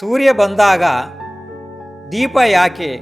ಸೂರ್ಯ ಬಂದಾಗ ದೀಪ ಯಾಕೆ?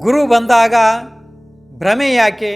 ಗುರು ಬಂದಾಗ ಭ್ರಮೆ ಯಾಕೆ?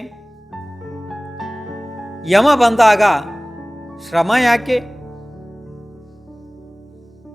ಯಮ ಬಂದಾಗ ಶ್ರಮ ಯಾಕೆ?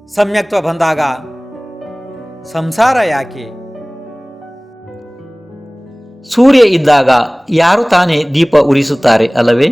ಸಮ್ಯಕ್ತ್ವ ಬಂದಾಗ ಸಂಸಾರ ಯಾಕೆ? ಸೂರ್ಯ ಇದ್ದಾಗ ಯಾರು ತಾನೇ ದೀಪ ಉರಿಸುತ್ತಾರೆ ಅಲ್ಲವೇ?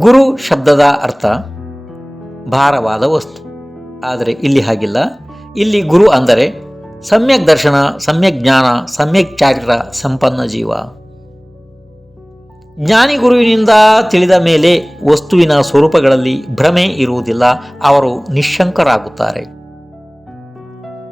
ಗುರು ಶಬ್ದದ ಅರ್ಥ. ಭಾರವಾದ ವಸ್ತು. ಆದರೆ ಇಲ್ಲಿ ಹಾಗಿಲ್ಲ. ಇಲ್ಲಿ ಗುರು ಅಂದರೆ ಸಮ್ಯಕ್ ದರ್ಶನ, ಸಮ್ಯಕ್ ಜ್ಞಾನ, ಸಮ್ಯಕ್ ಚಾರಿತ್ರ ಸಂಪನ್ನ ಜೀವ. ಜ್ಞಾನಿ ಗುರುವಿನಿಂದ ತಿಳಿದ ಮೇಲೆ ವಸ್ತುವಿನ ಸ್ವರೂಪಗಳಲ್ಲಿ ಭ್ರಮೆ ಇರುವುದಿಲ್ಲ. ಅವರು ನಿಶಂಕರಾಗುತ್ತಾರೆ.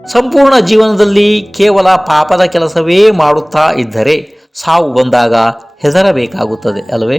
ಸಂಪೂರ್ಣ ಜೀವನದಲ್ಲಿ ಕೇವಲ ಪಾಪದ ಕೆಲಸವೇ ಮಾಡುತ್ತಾ ಇದ್ದರೆ ಸಾವು ಬಂದಾಗ ಹೆದರಬೇಕಾಗುತ್ತದೆ ಅಲ್ಲವೇ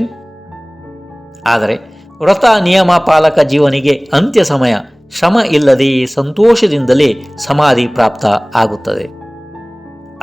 ಆದರೆ ವ್ರತ ನಿಯಮ ಪಾಲಕ ಜೀವನಿಗೆ ಅಂತ್ಯ ಸಮಯ. ಶ್ರಮ ಇಲ್ಲದೆ ಸಂತೋಷದಿಂದಲೇ ಸಮಾಧಿ ಪ್ರಾಪ್ತ ಆಗುತ್ತದೆ.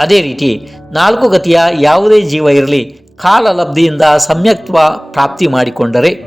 ಅದೇ ರೀತಿ ನಾಲ್ಕು ಗತಿಯ ಯಾವುದೇ ಜೀವ ಇರಲಿ ಕಾಲಲಬ್ಧಿಯಿಂದ ಸಮ್ಯಕ್ತ್ವ ಪ್ರಾಪ್ತಿ ಮಾಡಿಕೊಂಡರೆ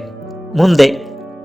ಮುಂದೆ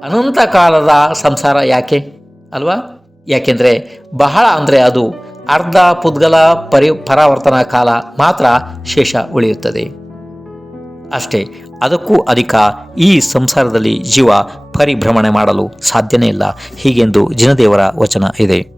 ಅನಂತ ಕಾಲದ ಸಂಸಾರ ಯಾಕೆ? ಅಲ್ವಾ? ಯಾಕೆಂದರೆ ಬಹಳ ಅಂದರೆ ಅದು ಅರ್ಧ ಪುದ್ಗಲ ಪರಿ ಪರಾವರ್ತನಾ ಕಾಲ ಮಾತ್ರ ಶೇಷ ಉಳಿಯುತ್ತದೆ. ಅಷ್ಟೇ ಅದಕ್ಕೂ ಅಧಿಕ ಈ ಸಂಸಾರದಲ್ಲಿ ಜೀವ ಪರಿಭ್ರಮಣೆ ಮಾಡಲು ಸಾಧ್ಯನೇ ಇಲ್ಲ. ಹೀಗೆಂದು ಜಿನದೇವರ ವಚನ ಇದೆ.